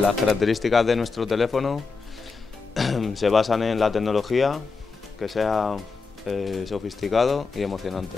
las características de nuestro teléfono se basan en la tecnología, que sea eh, sofisticado y emocionante.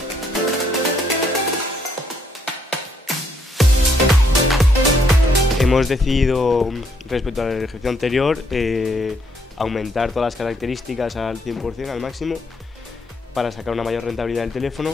Hemos decidido, respecto a la ejercicio anterior, eh, aumentar todas las características al 100%, al máximo, para sacar una mayor rentabilidad del teléfono.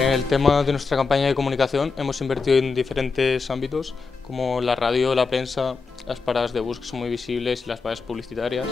En el tema de nuestra campaña de comunicación hemos invertido en diferentes ámbitos como la radio, la prensa, las paradas de bus que son muy visibles y las vallas publicitarias.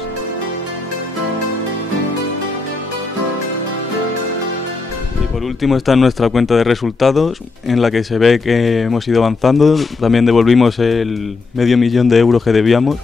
Y por último está nuestra cuenta de resultados en la que se ve que hemos ido avanzando. También devolvimos el medio millón de euros que debíamos.